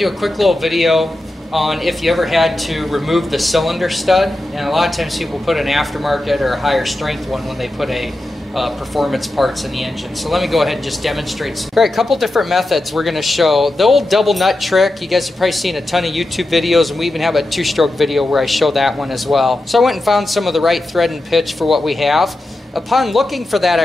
do a quick little video on if you ever had to remove the cylinder stud. And a lot of times people put an aftermarket or a higher strength one when they put a uh, performance parts in the engine. So let me go ahead and just demonstrate. Some. All right, a couple different methods we're going to show. The old double nut trick, you guys have probably seen a ton of YouTube videos and we even have a two-stroke video where I show that one as well. So I went and found some of the right thread and pitch for what we have. Upon looking for that, I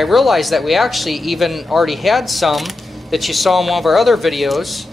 realized that we actually even already had some that you saw in one of our other videos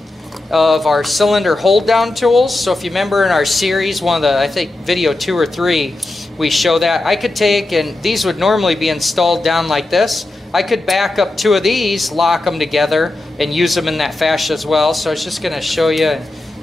of our cylinder hold down tools. So if you remember in our series, one of the, I think video two or three, we show that. I could take, and these would normally be installed down like this. I could back up two of these, lock them together, and use them in that fashion as well. So I was just going to show you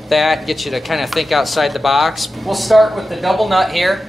that, get you to kind of think outside the box. We'll start with the double nut here.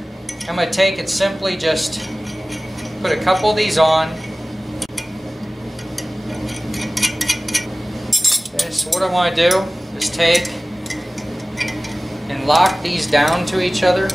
I'm going to take and simply just put a couple of these on. Okay, so what I want to do is take and lock these down to each other.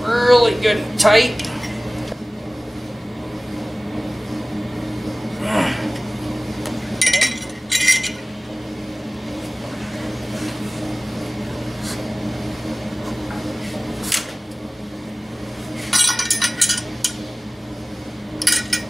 Really good and tight.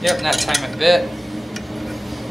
Yep, and that time it bit.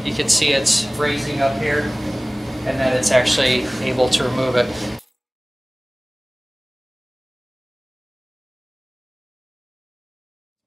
You can see it's raising up here and then it's actually able to remove it.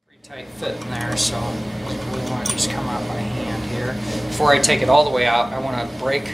Pretty tight fit in there, so we want to just come out by hand here. Before I take it all the way out, I want to break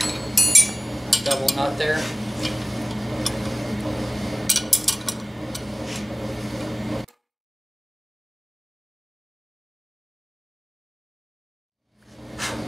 double nut there.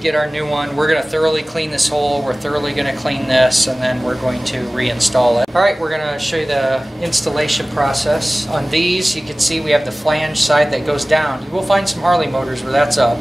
Get our new one. We're going to thoroughly clean this hole. We're thoroughly going to clean this and then we're going to reinstall it. All right, we're going to show you the installation process. On these, you can see we have the flange side that goes down. You will find some Harley motors where that's up,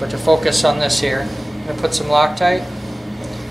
but to focus on this here, I'm going to put some Loctite.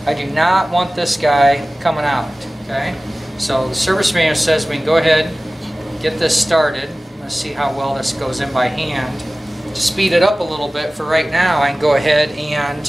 I do not want this guy coming out, okay? So the service manual says we can go ahead, get this started. Let's see how well this goes in by hand to speed it up a little bit for right now, I can go ahead and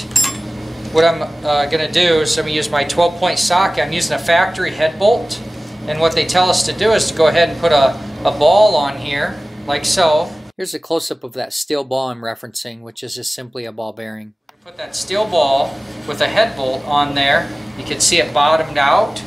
what I'm uh, going to do is I'm going to use my 12 point socket. I'm using a factory head bolt. And what they tell us to do is to go ahead and put a, a ball on here, like so. Here's a close-up of that steel ball I'm referencing, which is just simply a ball bearing. Put that steel ball with a head bolt on there. You can see it bottomed out.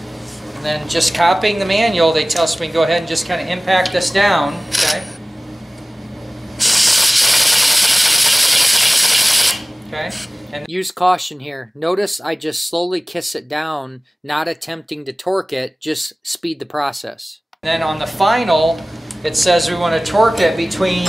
And then just copying the manual, they tell us we can go ahead and just kind of impact this down, okay? Okay. And use caution here. Notice I just slowly kiss it down, not attempting to torque it, just speed the process. Then on the final, it says we want to torque it between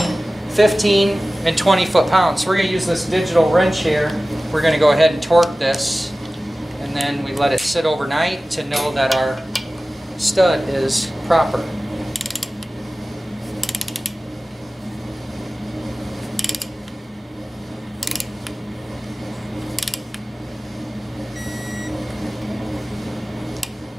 15 and 20 foot-pounds. So we're going to use this digital wrench here. We're going to go ahead and torque this. And then we let it sit overnight to know that our stud is proper.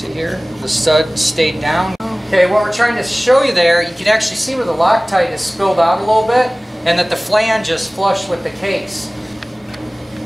See here, the stud stayed down. Okay, what we're trying to show you there, you can actually see where the Loctite is spilled out a little bit and that the flange is flush with the case.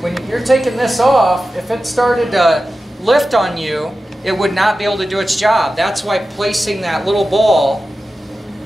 When you're taking this off, if it started to lift on you, it would not be able to do its job. That's why placing that little ball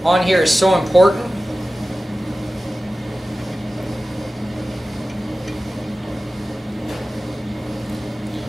on here is so important.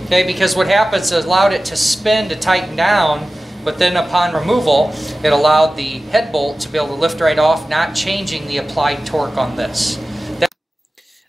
Okay, because what happens is allowed it to spin to tighten down, but then upon removal, it allowed the head bolt to be able to lift right off, not changing the applied torque on this. That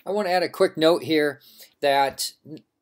I want to add a quick note here that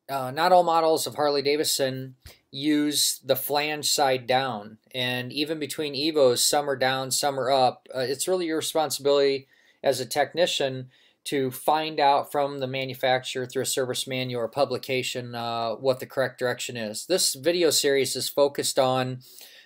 uh, not all models of Harley Davidson use the flange side down. And even between Evos, some are down, some are up. Uh, it's really your responsibility as a technician to find out from the manufacturer through a service manual or publication uh, what the correct direction is. This video series is focused on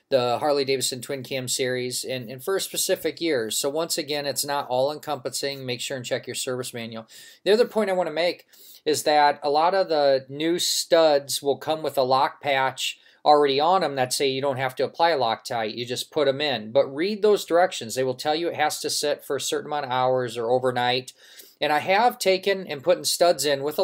the Harley Davidson Twin Cam series and, and for specific years. So once again, it's not all encompassing. Make sure and check your service manual. The other point I want to make is that a lot of the new studs will come with a lock patch already on them that say you don't have to apply Loctite. You just put them in. But read those directions. They will tell you it has to sit for a certain amount of hours or overnight. And I have taken and put studs in with a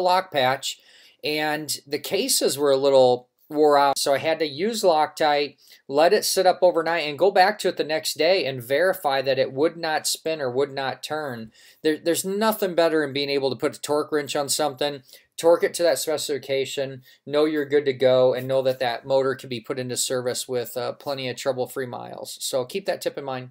lock patch, and the cases were a little wore out. So I had to use Loctite, let it sit up overnight, and go back to it the next day and verify that it would not spin or would not turn. There, there's nothing better than being able to put a torque wrench on something, torque it to that specification, know you're good to go, and know that that motor can be put into service with uh, plenty of trouble-free miles. So keep that tip in mind.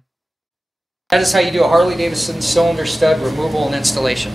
That is how you do a Harley-Davidson cylinder stud removal and installation.